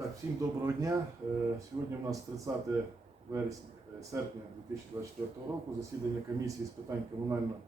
Так, всім доброго дня. Е, Сьогодні у нас 30 вересня, е, серпня 2024 року засідання комісії з питань комунальної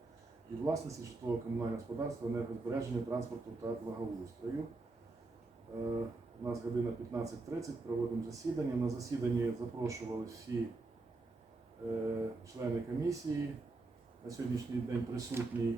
і власності, житлово-комунального господарства, енергозбереження, транспорту та благоустрою. Е, У нас година 15.30, проводимо засідання. На засіданні запрошували всі члени комісії. На сьогоднішній день присутній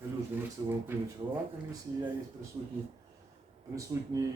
Калюжний Максим Валентинович, голова комісії, я є присутній. Присутній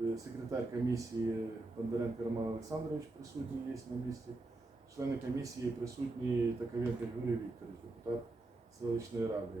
е, секретар комісії Бондаренко Роман Олександрович присутній є на місці. Члени комісії присутній Таковенко Юрій Вікторович, депутат селищної ради.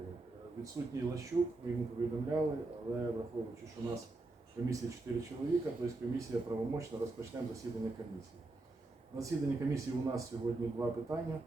Відсутній Лащук, ми йому повідомляли, але враховуючи, що у нас комісія 4 чоловіка, тобто комісія правомочна, розпочнемо засідання комісії. На засіданні комісії у нас сьогодні два питання.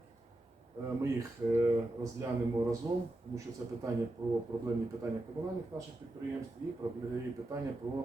Е, Ми їх е, розглянемо разом, тому що це питання про проблемні питання комунальних наших підприємств і питання про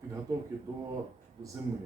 підготовки до зими,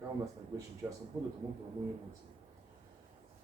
яка у нас найближчим часом буде, тому плануємо це.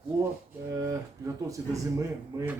По е, підготовці до зими ми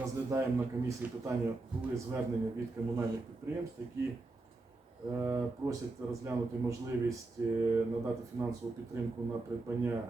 розглядаємо на комісії питання, були звернення від комунальних підприємств, які просять розглянути можливість надати фінансову підтримку на придбання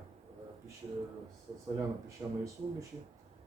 соляно-піщаної суміші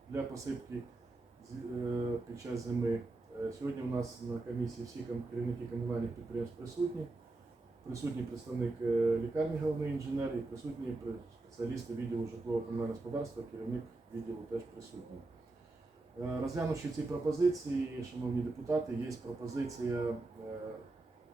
для посипки е, під час зими. Е, Сьогодні у нас на комісії всі керівники комунальних підприємств присутні. Присутній представник е, лікарні, головний інженер і присутні спеціалісти відділу житлово-комунального господарства, керівник відділу теж присутній. Розглянувши ці пропозиції, шановні депутати, є пропозиція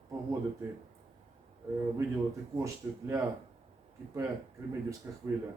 погодити, виділити кошти для КП Кремидівська хвиля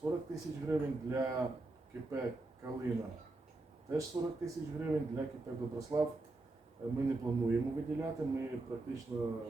40 тисяч гривень, для КП Калина теж 40 тисяч гривень, для КП Доброслав е, ми не плануємо виділяти. Ми практично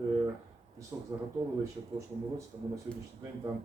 е, пісок заготовили ще в прошлому році, тому на сьогоднішній день там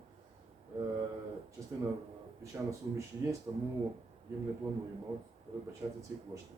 е, частина піщана суміші є, тому їм не плануємо передбачати ці кошти.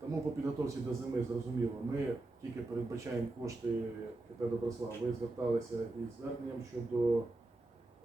Тому по підготовці до зими зрозуміло, ми тільки передбачаємо кошти КП Доброслав. Ви зверталися із зверненням щодо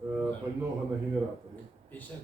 е, пального на генераторі. 50,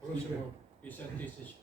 просимо 50 тисяч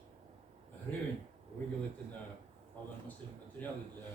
гривень виділити на паливно-мастильні матеріали для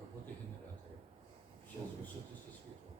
роботи генераторів. Зараз відсутності світла.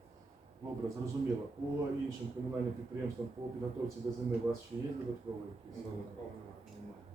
Добре, зрозуміло. По іншим комунальним підприємствам по підготовці до зими у вас ще є додаткові? якісь?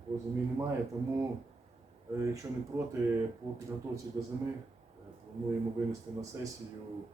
По зимі немає, тому е, якщо не проти, по підготовці до зими плануємо винести на сесію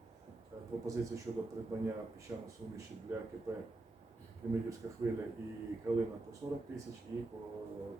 е, пропозицію щодо придбання піщаної суміші для КП Кремидівська хвиля і Калина по 40 тисяч і по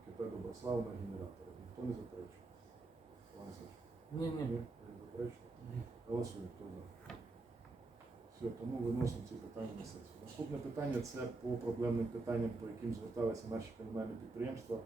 КП Доброслав на генератори. Ніхто не заперечує? Васильович, Ні, ні. не заперечуєте? Голосуємо, хто за. Все, тому виносимо ці питання на сесію. Наступне питання це по проблемним питанням, по яким зверталися наші комунальні підприємства.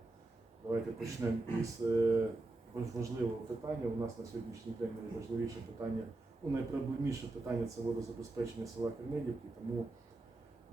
Давайте почнемо із е, важливого питання. У нас на сьогоднішній день найважливіше питання, ну найпроблемніше питання це водозабезпечення села Кермидівки. Тому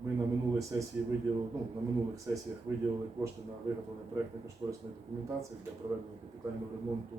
ми на минулій сесії виділили, ну на минулих сесіях виділили кошти на виготовлення проектно-кошторисної документації для проведення капітального ремонту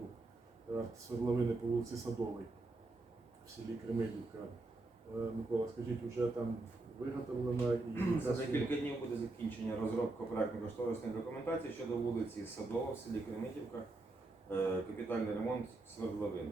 е, свердловини по вулиці Садовій в селі Кремидівка. Е, Микола, скажіть, вже там виготовлена і За декілька днів буде закінчення розробка проектно-кошторисної документації щодо вулиці Садова в селі Кремитівка, е, капітальний ремонт свердловини.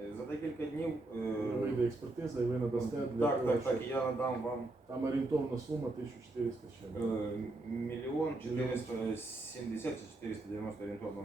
Е, За декілька днів е, вийде експертиза і ви надасте для так, того, так, так, і я надам вам там орієнтовна сума 1400 з чим. е, мільйон 470 чи 490 орієнтовно.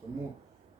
Тому,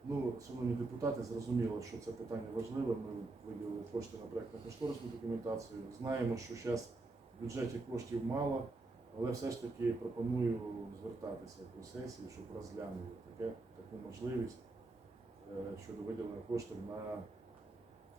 ну, шановні депутати, зрозуміло, що це питання важливе. Ми виділили кошти на проектно-кошторисну документацію. Знаємо, що зараз в бюджеті коштів мало, але все ж таки пропоную звертатися до сесії, щоб розглянули таке, таку можливість е, щодо виділення коштів на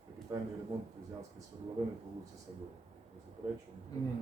капітальний ремонт Тезіанської свердловини по вулиці Садовій. Не заперечуємо? Ні.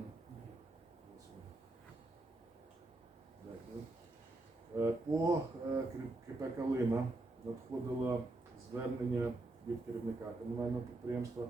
Дякую. Е, По е, КП Калина надходило звернення від керівника комунального підприємства.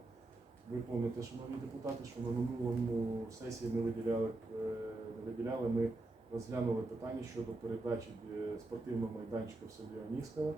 Ви пам'ятаєте, шановні депутати, що на минулому сесії ми виділяли, е, не виділяли, ми розглянули питання щодо передачі е, спортивного майданчика в селі Аніскове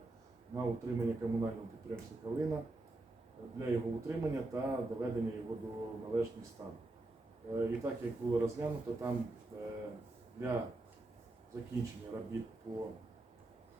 на утримання комунального підприємства Калина для його утримання та доведення його до належний стан. Е, І так як було розглянуто, там е, для закінчення робіт по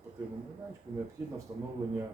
спортивному майданчику необхідно встановлення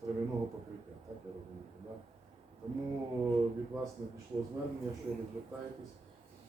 трав'яного покриття, так я розумію. Да? Тому від вас надійшло звернення, що ви звертаєтесь.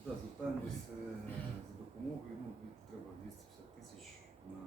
Да, звертаємось е, за допомогою. Ну, треба 250 тисяч на,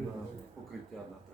на покриття да. Да,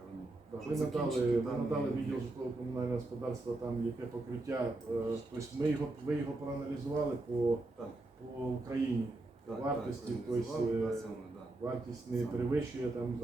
Ви надали, ви надали відділ житлово-комунального господарства, там яке покриття, е, тобто ми його, ви його проаналізували по, Так, по Україні. так, вартості, так, тобто, е, да. Вартість не перевищує там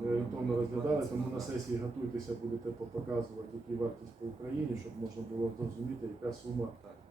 Ми орієнтовно нормально. розглядали, тому на сесії готуйтеся, будете показувати, які вартість по Україні, щоб можна було зрозуміти, яка сума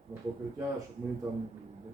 на покриття, щоб ми там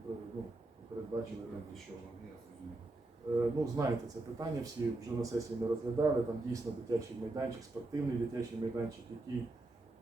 не ну, передбачили там що що. я зрозумів. Е, Ну, знаєте це питання, всі вже на сесії ми розглядали. Там дійсно дитячий майданчик, спортивний дитячий майданчик, який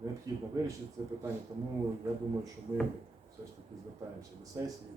необхідно вирішити це питання. Тому я думаю, що ми все ж таки звертаємося до сесії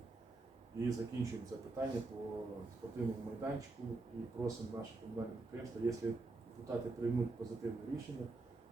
і закінчуємо це питання по спортивному майданчику і просимо наше комунальне підприємство, якщо депутати приймуть позитивне рішення,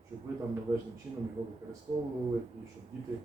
щоб ви там належним чином його використовували і щоб діти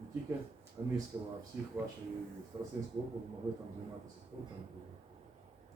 не тільки Анівського, а всіх вашої Старосинського округу могли там займатися спортом.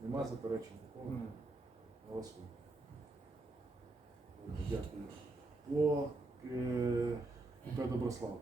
Нема заперечень нікого. Голосуємо. Добре, Дякую. По е, КП Доброслав.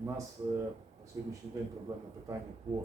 У нас е, на сьогоднішній день проблемне питання по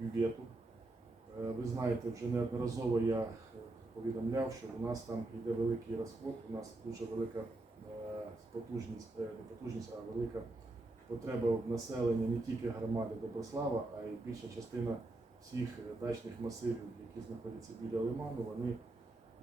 бювету. Е, Ви знаєте, вже неодноразово я е, повідомляв, що у нас там йде великий розход, у нас дуже велика е, потужність, е, не потужність, а велика потреба в населення не тільки громади Доброслава, а й більша частина всіх дачних масивів, які знаходяться біля лиману, вони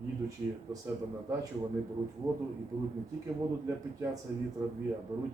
їдучи до себе на дачу, вони беруть воду і беруть не тільки воду для пиття, це літра дві, а беруть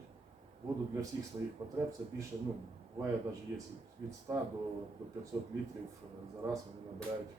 воду для всіх своїх потреб. Це більше, ну, буває навіть є від 100 до, до 500 літрів е, за раз вони набирають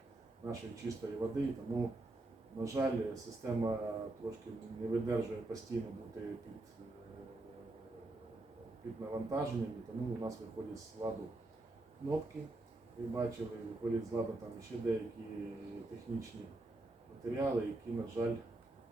нашої чистої води. Тому, на жаль, система трошки не видержує постійно бути під, е, під навантаженням, і тому у нас виходять з ладу кнопки. Ви бачили, виходять з ладу там ще деякі технічні матеріали, які, на жаль,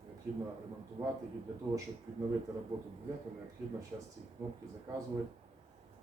необхідно ремонтувати. І для того, щоб відновити роботу бюджету, необхідно зараз ці кнопки заказувати.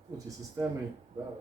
Ну, ці системи, да, е,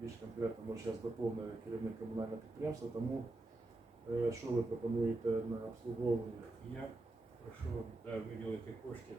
більш конкретно, може зараз доповнює керівник комунального підприємства, тому е, що ви пропонуєте на обслуговування? Я прошу да, виділити коштів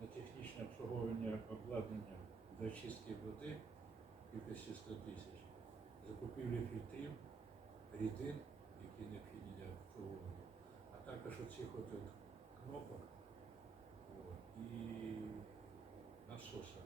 на технічне обслуговування обладнання для чистки води кількості 100 тисяч, закупівлі фільтрів, рідин, які необхідні для обслуговування, а також оцих от кнопок от, і насоса.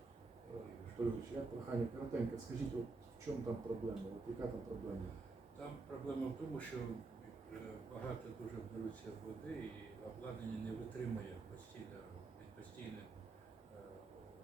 Анатолійович, я прохання коротенько, скажіть, от в чому там проблема? От яка там проблема? Там проблема в тому, що е, багато дуже беруться води і обладнання не витримує постійно під постійним е,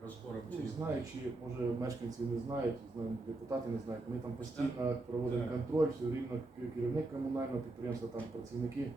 розбором Ну, знаючи, може мешканці не знають, знаємо, депутати не знають. Ми там постійно проводимо контроль, все рівно керівник комунального підприємства, там працівники,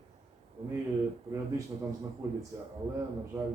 вони періодично там знаходяться, але, на жаль,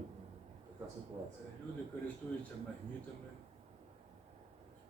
така ситуація. Люди користуються магнітами,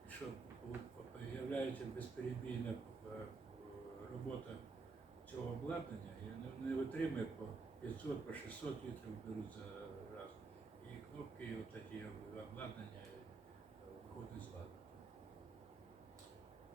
що з'являється безперебійна е, робота цього обладнання, і не, витримує по 500, по 600 літрів беруть за кнопки, от такі обладнання е, виходять з ладу.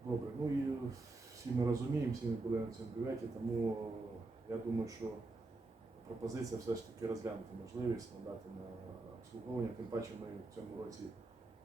Добре, ну і всі ми розуміємо, всі ми були на цьому бюветі, тому я думаю, що пропозиція все ж таки розглянути можливість надати на обслуговування. Тим паче ми в цьому році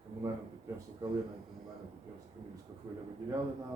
комунальному підприємству Калина і комунальному підприємству Кам'янська хвиля виділяли на,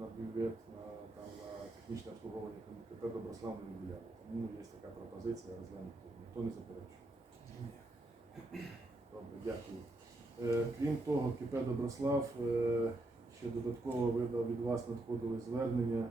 на бювет, на, там, на технічне обслуговування КП Доброслав не виділяли. Тому є така пропозиція розглянути. Ніхто не заперечує. Добре, дякую. Е, Крім того, КП Доброслав е, ще додатково видав від вас надходили звернення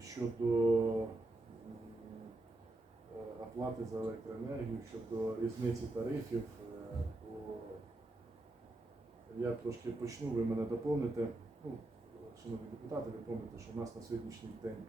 щодо е, оплати за електроенергію, щодо різниці тарифів. е, Я трошки почну, ви мене доповните. Ну, шановні депутати, ви пам'ятаєте, що у нас на сьогоднішній день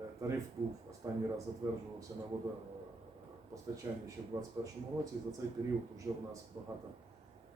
е, тариф був останній раз затверджувався на водопостачання ще в 2021 році. За цей період вже у нас багато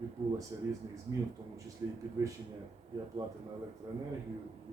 відбулося різних змін, в тому числі і підвищення і оплати на електроенергію, і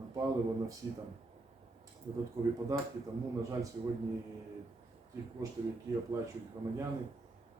на паливо, на всі там додаткові податки. Тому, на жаль, сьогодні тих коштів, які оплачують громадяни,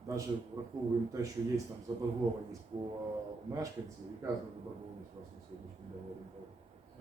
навіть враховуємо те, що є там заборгованість по мешканців, яка заборгованість у вас на сьогоднішній день орієнтовно?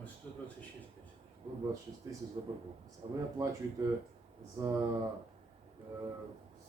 126 тисяч. 126 тисяч заборгованість. А ви оплачуєте за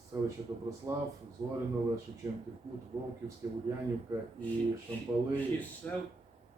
селище Доброслав, Зоринове, Шевченків Кут, Вовківське, Ульянівка і Шампали. Шість сел,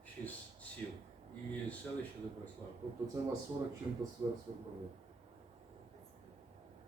шість сіл і селище Доброслав. Тобто це у вас 40 чим-то сфер свердловин.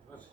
28.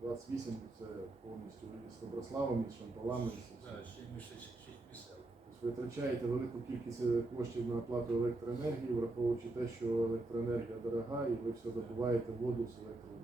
28 це повністю з Доброславом, з Шампалами. сім- шість сел. Тобто ви витрачаєте велику кількість е, коштів на оплату електроенергії, враховуючи те, що електроенергія дорога, і ви все добуваєте воду з електроенергії.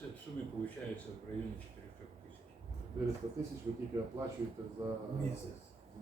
Все в сумі виходить в районі 400 тисяч. 400 тисяч ви тільки оплачуєте за Місяць.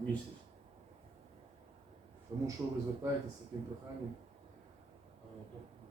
місяць. Тому що ви звертаєтеся з таким проханням?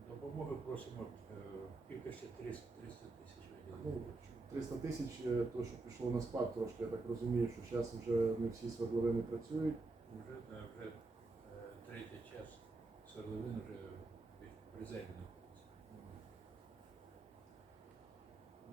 Допомоги просимо в кількості 300 300 тисяч Ну, 300 тисяч, е, то, що пішло на спад трошки, я так розумію, що зараз вже не всі свердловини працюють. Вже, вже третій час свердловин вже при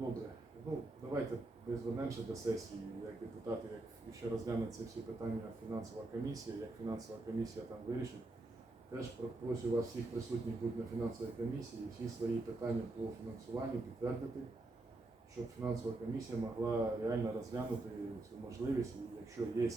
Добре, ну давайте ми до сесії, як депутати, як ще розгляне всі питання фінансова комісія, як фінансова комісія там вирішить. Теж прошу вас всіх присутніх бути на фінансовій комісії і всі свої питання по фінансуванню підтвердити, щоб фінансова комісія могла реально розглянути цю можливість, і якщо є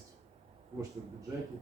кошти в бюджеті,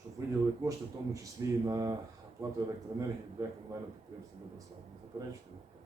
щоб виділили кошти, в тому числі і на оплату електроенергії для комунального підприємства Доброслав. Не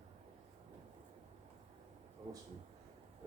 заперечуєте?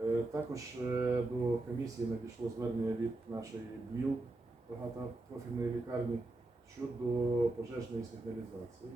Е, Також е, до комісії надійшло звернення від нашої БЛІЛ багатопрофільної лікарні щодо пожежної сигналізації.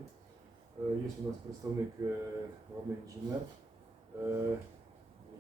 Е, Є у нас представник головний інженер,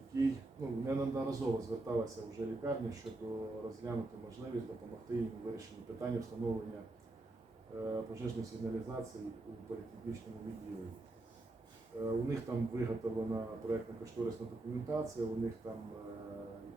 який ну, неодноразово зверталася вже лікарня щодо розглянути можливість допомогти їм у вирішенні питання встановлення пожежної сигналізації у поліклінічному відділенні. Е, У них там виготовлена проєктна кошторисна документація, у них там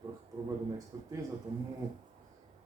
е, проведена експертиза, тому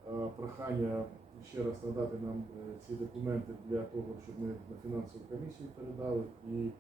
е, прохання ще раз надати нам ці документи для того, щоб ми на фінансову комісію передали. І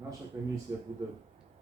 наша комісія буде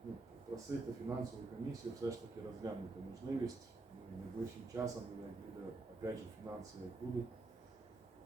ну, просити фінансову комісію все ж таки розглянути можливість ну, найближчим часом, як буде опять же фінанси, будуть.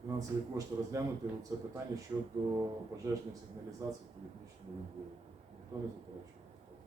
Фінансові кошти розглянути це питання щодо пожежної сигналізації в політичному відділі. Ніхто не заперечує.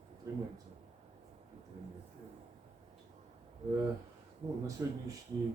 Підтримуємо це. Підтримуємо. Е, ну, на сьогоднішній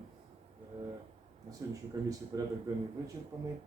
е, на сьогоднішню комісію порядок денний вичерпаний.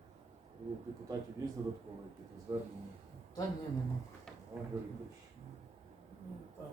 У депутатів є додаткові якісь звернення. Та ні, нема. Ну, Там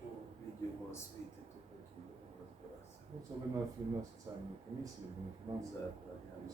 по відділу освіти, то потім будемо розбиратися. Ну, це ви на, соціальній комісії, на програму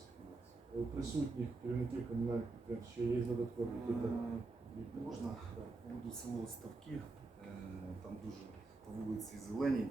У присутніх керівників комунальних підприємств ще є додаткові питання. Е, Можна по поводу село Ставки, е, там дуже по вулиці Зеленій,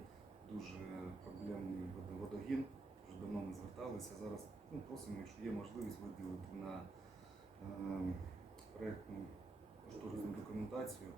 дуже проблемний водогін. Вже давно ми зверталися. Зараз ну, просимо, якщо є можливість виділити на е, проєктну кошторисну документацію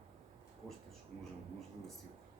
кошти, що може можливості в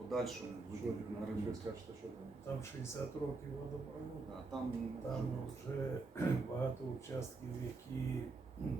подальшому Що на ви ремонт. скажете, що там? Там 60 років водопроводу. Да, там, Там вже вже багато участків, які м,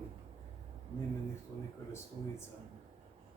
ними ніхто не користується.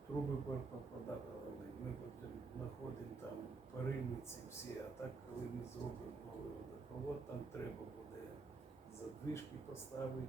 Труби попадали, ми потім знаходимо там перильниці всі, а так, коли ми зробимо новий водопровод, там треба буде задвижки поставити.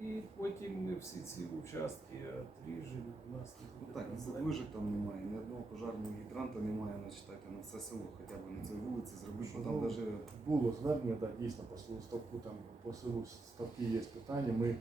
І потім ми всі ці участки отріжемо, у нас не Ну так, задвижок там немає, ні одного пожарного гідранта немає, начитайте на все село, хоча б на цій вулиці зробити, бо там Ну, навіть Було звернення, так, дійсно по селу ставку, там по селу ставки є питання. Ми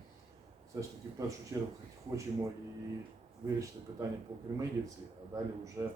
все ж таки в першу чергу хочемо і вирішити питання по Кремидівці, а далі вже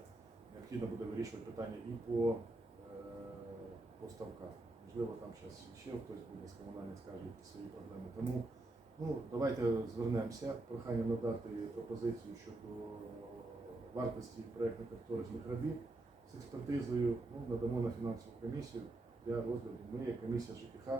необхідно буде вирішувати питання і по, е, по ставках. Можливо, там зараз ще хтось буде з комунальних скаже свої проблеми. Тому ну, давайте звернемося. Прохання надати пропозицію щодо вартості проєктно-кошторисних робіт з експертизою. Ну, надамо на фінансову комісію для розгляду. Ми, як комісія ЖКХ,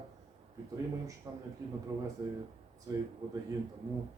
підтримуємо, що там необхідно провести цей водогін, тому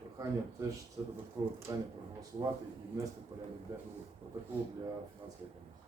прохання теж це додаткове питання проголосувати і внести в порядок денний протокол для фінансової комісії.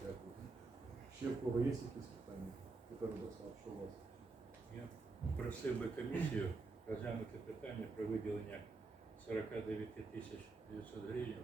Дякую. Ще в кого є якісь питання? Петро Борислав, що у вас? Просив би комісію розглянути питання про виділення 49 тисяч 900 гривень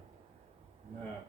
на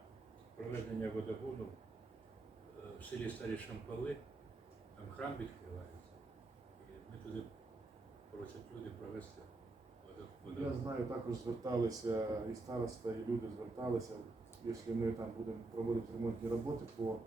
проведення водогону е, в селі Старі Шампали. Там храм відкривається. І ми туди просять люди провести водо- Я знаю, також зверталися і староста, і люди зверталися. Якщо ми там будемо проводити ремонтні роботи по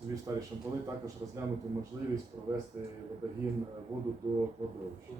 селі Старі Шамполи, також розглянути можливість провести водогін е, воду до кладовища.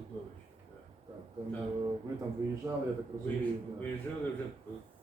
Так. Там, Так. е, ви там виїжджали, я так розумію. Да. Виїжджали, вже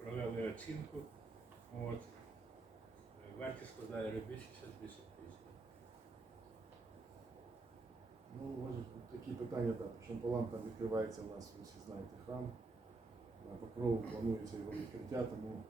провели оцінку. От. Вартість складає робіт 68 тисяч. Ну, може, такі питання, так. Шамполам там відкривається у нас, ви всі знаєте, храм. На покрову планується його відкриття, тому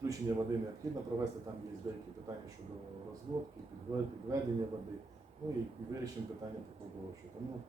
підключення води необхідно провести. Там є деякі питання щодо розводки, підведення води. Ну і, вирішимо питання кладовищу. Тому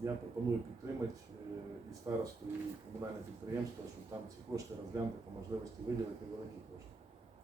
я пропоную підтримати е, і старосту, і комунальне підприємство, щоб там ці кошти розглянути по можливості виділити великі кошти.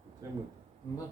Підтримуєте? Да.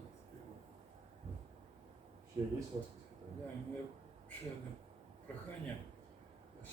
Ще є у вас питання? Да, ще одне прохання.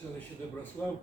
Селище Доброслав,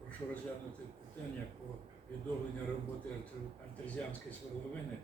прошу розглянути питання по відновленню роботи артезіанської свердловини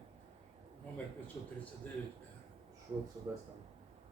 номер 539 Що це дасть там?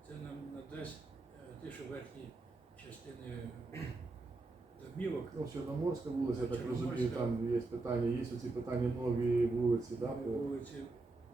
Це нам надасть е, те, що верхні частини домівок. Ну, Чорноморська вулиця, я так розумію, там є питання, є оці питання нові вулиці, да? вулиці,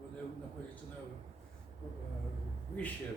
вони знаходяться на е, вище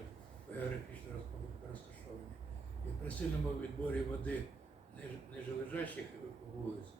географічно розташовані. І при сильному відборі води ниж- нижележащих вулиць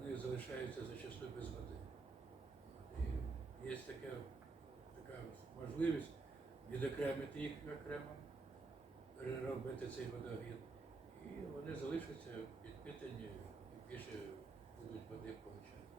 вони залишаються зачасту без води. І є така, така можливість відокремити їх окремо, переробити цей водогін. І вони залишаться підпитані і більше будуть води получати.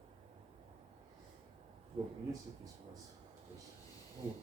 Добре, є якісь у вас? хтось? Ну,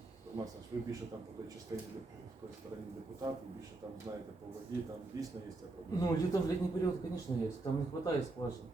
ви більше там по той частині в той стороні депутат, більше там знаєте по воді, там дійсно є ця проблема. Ну, летом в летний период, конечно, есть. Там не хватает скважин.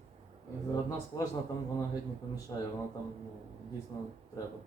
Одна скважина там вона геть не помішає, вона там ну, дійсно треба.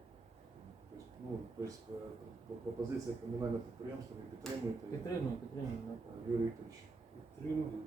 Тобто, ну, тобто, е, пропозиція комунального підприємства ви підтримуєте? Підтримую, підтримую. да. Юрій Вікторович, Підтримуємо,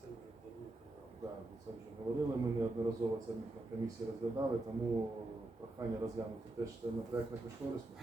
це вже давно казав. Да, про це вже говорили. Ми неодноразово це на комісії розглядали, тому прохання розглянути теж це на проєктно кошторисну.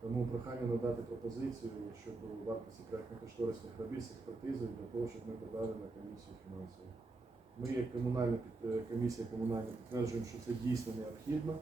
Тому прохання надати пропозицію щодо вартості проєктно-кошторисних робіт з експертизою для того, щоб ми подали на комісію фінансову. Ми, як комунальна е, комісія комунальна, підтверджуємо, що це дійсно необхідно.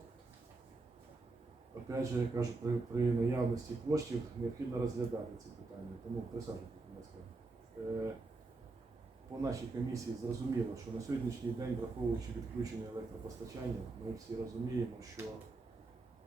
Опять же, я кажу, при, при наявності коштів необхідно розглядати ці питання. Тому присаджуйтесь, будь ласка. Е, по нашій комісії зрозуміло, що на сьогоднішній день, враховуючи відключення електропостачання, ми всі розуміємо, що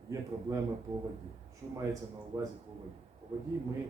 є проблеми по воді. Що мається на увазі по воді? По воді ми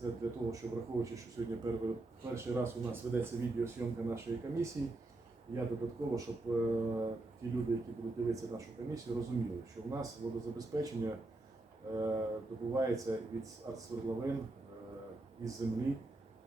це для того, щоб враховуючи, що сьогодні перший, раз у нас ведеться відеосйомка нашої комісії. Я додатково, щоб е, ті люди, які будуть дивитися нашу комісію, розуміли, що в нас водозабезпечення е, добувається від артсвердловин е, із землі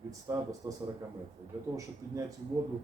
від 100 до 140 метрів. Для того, щоб підняти цю воду,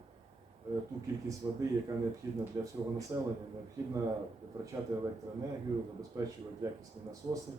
ту кількість води, яка необхідна для всього населення, необхідно витрачати електроенергію, забезпечувати якісні насоси,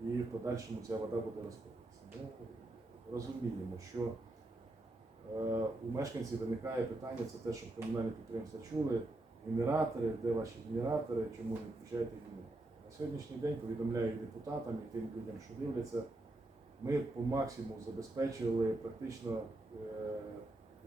і в подальшому ця вода буде розходитися. Ми розуміємо, що е, у мешканців виникає питання, це те, щоб комунальні підприємства чули, генератори, де ваші генератори, чому не включаєте генератори. На сьогоднішній день повідомляю і депутатам і тим людям, що дивляться, ми по максимуму забезпечували практично е,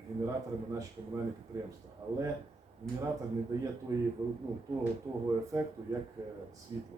генераторами наші комунальні підприємства. Але генератор не дає тої, ну, того, того ефекту, як е, світло.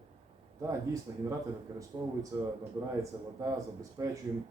Так, дійсно, генератор використовується, набирається вода, забезпечуємо.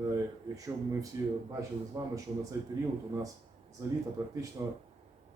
Е, Якщо ми всі бачили з вами, що на цей період у нас за літо практично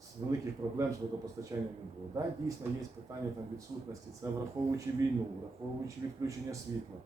з великих проблем з водопостачанням не було. Так, дійсно є питання там відсутності, це враховуючи війну, враховуючи відключення світла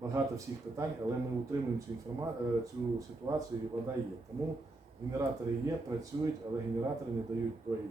багато всіх питань, але ми утримуємо цю інформа... е, цю ситуацію і вода є. Тому генератори є, працюють, але генератори не дають тої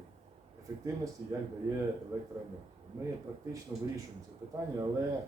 ефективності, як дає електроенергія. Ми практично вирішуємо це питання, але,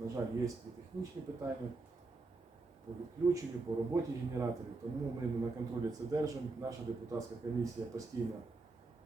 на жаль, є і технічні питання по відключенню, по роботі генераторів, тому ми на контролі це держимо. Наша депутатська комісія постійно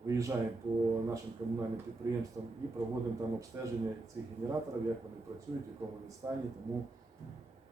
виїжджаємо по нашим комунальним підприємствам і проводимо там обстеження цих генераторів, як вони працюють, в якому вони стані. Тому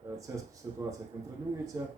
е, ця ситуація контролюється.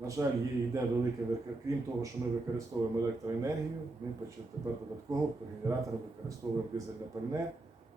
На жаль, є йде велике крім того, що ми використовуємо електроенергію, ми тепер додатково по генератору використовуємо дизельне пальне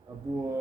або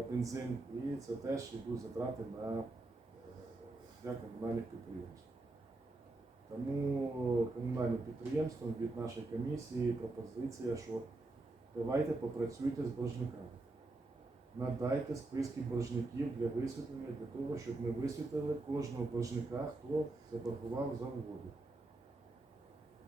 е, бензин, і це теж йдуть затрати на, е, для комунальних підприємств. Тому комунальним підприємством від нашої комісії пропозиція, що давайте попрацюйте з боржниками. Надайте списки боржників для висвітлення, для того, щоб ми висвітлили кожного боржника, хто заборгував за воду.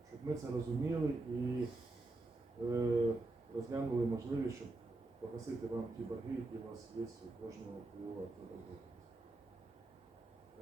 Щоб ми це розуміли і е, розглянули можливість, щоб погасити вам ті борги, які у вас є у кожного по.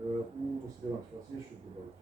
Е, у Василя у вас є що додати?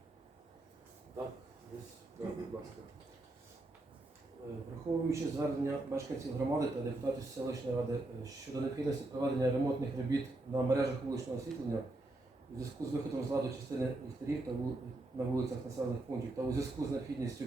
Так, десь. Так, будь ласка. Е, Враховуючи звернення мешканців громади та депутатів селищної ради е, щодо необхідності проведення ремонтних робіт на мережах вуличного освітлення у зв'язку з виходом з ладу частини ліхтарів та на вулицях населених пунктів та у зв'язку з необхідністю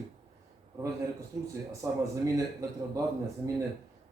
проведення реконструкції, а саме заміни електрообладнання, заміни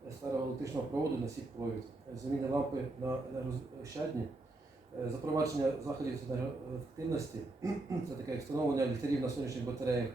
е, старого електричного проводу на сіп-провід, е, заміни лампи на енергощадні, запровадження заходів з енергоефективності, це таке встановлення ліхтарів на сонячних батареях,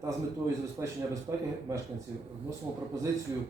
та з метою забезпечення безпеки мешканців вносимо пропозицію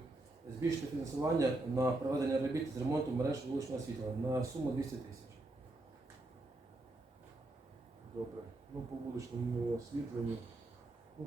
збільшити фінансування на проведення робіт з ремонту мереж вуличного освітлення на суму 200 тисяч. Добре. Ну, по вуличному освітленню. Ну,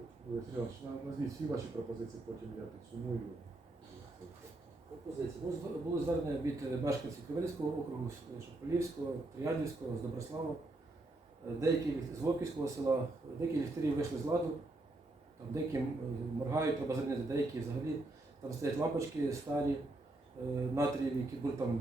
назвіть всі ваші пропозиції, потім я підсумую. Пропозиції. Ну, були звернення від е, мешканців Кривильського округу, з Шополівського, Трояндівського, з Доброслава, Е, деякі з Вовківського села, деякі ліхтарі вийшли з ладу, там деякі моргають, треба замінити, деякі взагалі. Там стоять лампочки старі, е, натрієві, які будуть там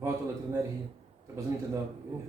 багато електроенергії, треба замінити на Ну,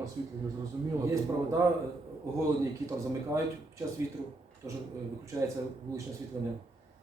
е, освітленню зрозуміло. Є провода е, оголені, які там замикають під час вітру, теж е, виключається вуличне освітлення.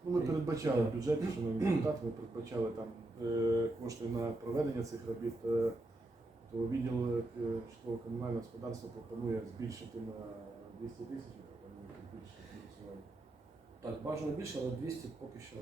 Ну, ми передбачали в бюджеті, шановні депутати, ми передбачали там е, кошти на проведення цих робіт. Е, то відділ е, житлово-комунального господарства пропонує збільшити на 200 тисяч. Так, бажано більше, але 200 поки що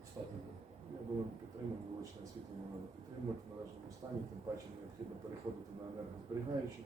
достатньо буде. Я думаю, підтримуємо вуличне освітлення, треба підтримувати в належному стані, тим паче необхідно переходити на енергозберігаючі.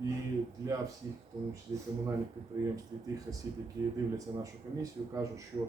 І для всіх, в тому числі комунальних підприємств і тих осіб, які дивляться нашу комісію, кажу, що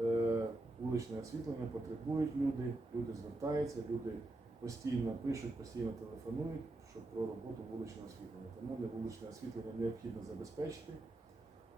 е, вуличне освітлення потребують люди, люди звертаються, люди постійно пишуть, постійно телефонують, що про роботу вуличного освітлення. Тому для вуличного освітлення необхідно забезпечити.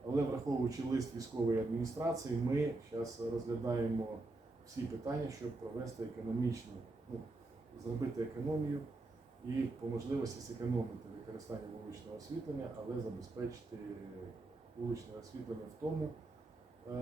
Але враховуючи лист військової адміністрації, ми зараз розглядаємо всі питання, щоб провести економічну, ну, зробити економію і по можливості зекономити використання вуличного освітлення, але забезпечити вуличне освітлення в тому е,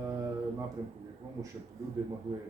напрямку, в якому щоб люди могли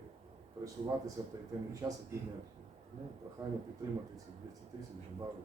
пересуватися в той темний час, який необхідно. Тому прохання підтримати ці 200 тисяч, додати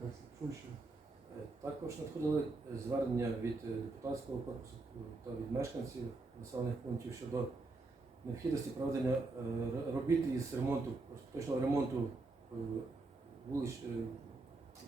на це що ще? Також надходили е, звернення від е, депутатського корпусу та від мешканців населених пунктів щодо необхідності проведення е, робіт із ремонту, точного ремонту вулич,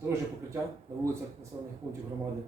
дорожнього покриття на вулицях населених пунктів громади.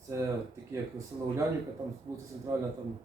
Це такі як село Улянівка, там вулиця Центральна, там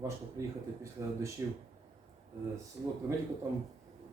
важко приїхати після дощів. Село Клемелько, там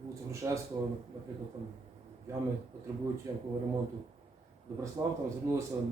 вулиця Грушевського, наприклад, там ями потребують ямкового ремонту. Доброслав там звернулася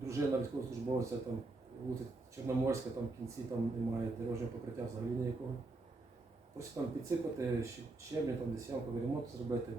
дружина військовослужбовця, там вулиця Чорноморська, там в кінці там немає дорожнього покриття взагалі ніякого. Просять там підсипати щебня, там десь ямковий ремонт зробити.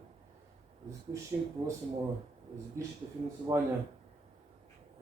У зв'язку з чим просимо збільшити фінансування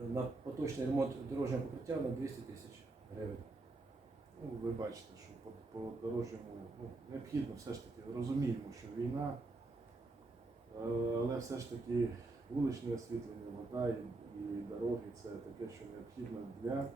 е, на поточний ремонт дорожнього покриття на 200 тисяч гривень. Ну, ви бачите, що по, по дорожньому ну, необхідно все ж таки розуміємо, що війна, е, але все ж таки вуличне освітлення, вода і, дороги це таке, що необхідно для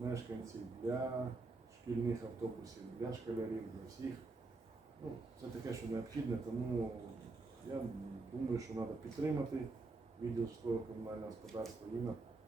мешканців, для шкільних автобусів, для школярів, для всіх. Ну, це таке, що необхідне, тому я думаю, що треба підтримати відділ житлово-комунального господарства і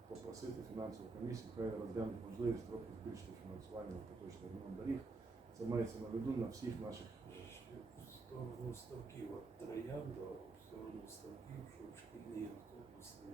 попросити фінансову комісію, хай розглянуть можливість трохи збільшити фінансування на поточний ремонт доріг. Це мається на виду на всіх наших В сторону ставків от Троянда, в сторону ставків,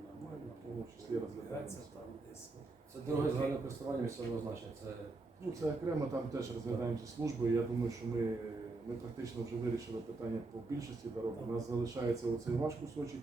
нормально В тому числі розглядається. там десь. Це дороги загального користування місцевого значення. Це Ну, це окремо, там теж розглядаємо ці служби. Я думаю, що ми, ми практично вже вирішили питання по більшості дорог. У нас залишається оцей ваш кусочок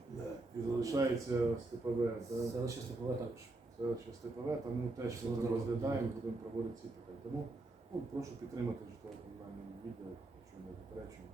і залишається степове, да? селище Степове також. селище степове, тому теж ми розглядаємо, будемо проводити ці питання. Тому ну, прошу підтримати житлово-комунальний відділ, якщо не заперечуємо.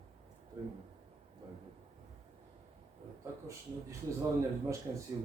Підтримуємо. Дай Бог. Також надійшли звернення від мешканців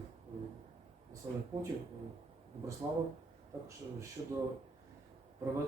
населених пунктів е, Доброслава. Також е, щодо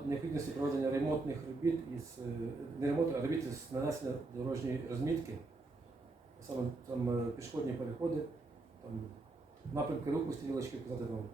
необхідності проведення ремонтних робіт із е, не ремонту, а робіт із нанесення дорожньої розмітки. Саме там е, пішохідні переходи, там напрямки руху стрілочки казати там.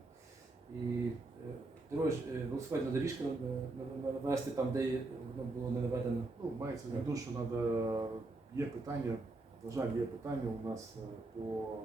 І е, дорож, е, велосипедна доріжка е, на- на- навести там, де воно було не наведено. Ну, мається в виду, що треба, є питання, на жаль, є питання у нас е, по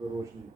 дорожній.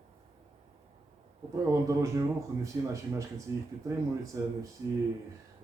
По правилам дорожнього руху не всі наші мешканці їх підтримуються, не всі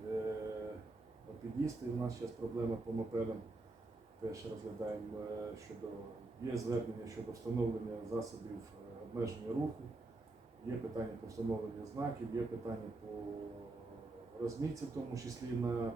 е, під'їзди. У нас зараз проблема по мопедам. Теж розглядаємо е, щодо є звернення щодо встановлення засобів е, обмеження руху, є питання по встановленню знаків, є питання по розмітці, в тому числі на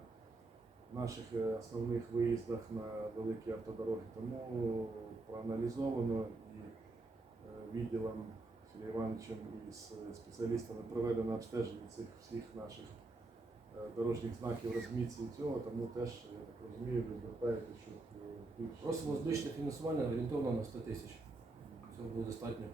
наших е, основних виїздах на великі автодороги. Тому проаналізовано і е, відділом Сергієм Івановичем і з е, спеціалістами проведено обстеження цих всіх наших дорожніх знаків розмітці цього, тому теж, я так розумію, ви звертаєтесь, щоб е, більше. Просимо збільшити фінансування орієнтовно на 100 тисяч. Цього буде достатньо,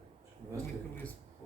Ми колись по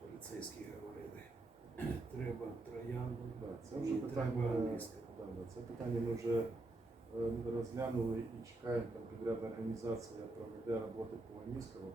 поліцейських говорили. Треба троянду. Да, це вже і питання, треба англійська. да, да, це питання ми вже е, розглянули і чекаємо там підрядна організація проведе роботи по Аніскову.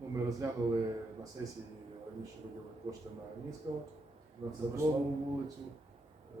Ну, ми розглянули на сесії раніше виділили кошти на Анісково, на Садову вулицю,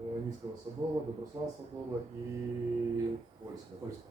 е, Аніскова Садова, Доброслав Садова і Польська. Польська.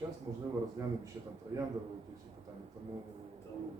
Зараз, можливо, розглянемо ще там трояндові ті всі питання, тому Там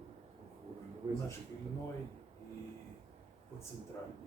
ну, на шкільної і по центральній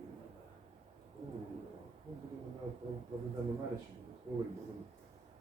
проведемо нарічі додатково і будемо.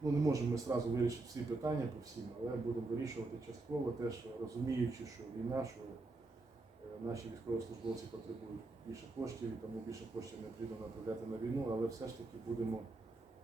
Ну, не можемо ми одразу вирішити всі питання по всім, але будемо вирішувати частково, теж розуміючи, що війна, що е, наші військовослужбовці потребують більше коштів, і тому більше коштів необхідно направляти на війну, але все ж таки будемо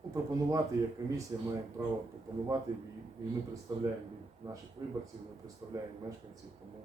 ну, пропонувати, як комісія маємо право пропонувати, і ми представляємо наших виборців, ми представляємо мешканців, тому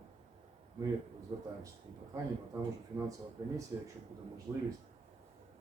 ми звертаємося з таким проханням, а там уже фінансова комісія, якщо буде можливість,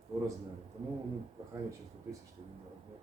то розгляне. Тому ну, прохання чи 100 тисяч тоді на розмір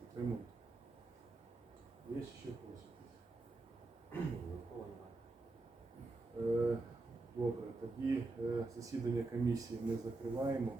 підтримують. Є ще когось? Е, Добре, тоді е, засідання комісії ми закриваємо.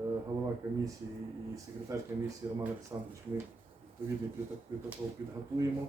Е, Голова комісії і секретар комісії Роман Олександрович, ми відповідний протокол підготуємо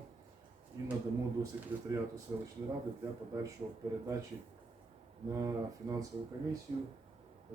і надамо до секретаріату селищної ради для подальшого передачі на фінансову комісію.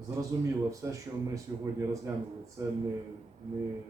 Зрозуміло, все, що ми сьогодні розглянули, це не, не, не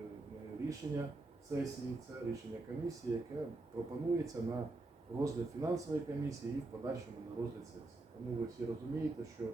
рішення сесії, це рішення комісії, яке пропонується на розгляд фінансової комісії і в подальшому на розгляд сесії. Тому ви всі розумієте, що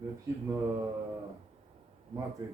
необхідно мати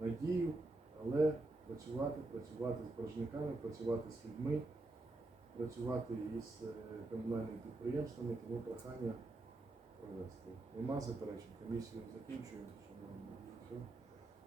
надію, але працювати, працювати з боржниками, працювати з людьми, працювати із е, комунальними підприємствами, тому прохання провести. Нема заперечень, комісію закінчуємо.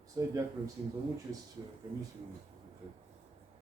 Все, дякую всім за участь. Комісію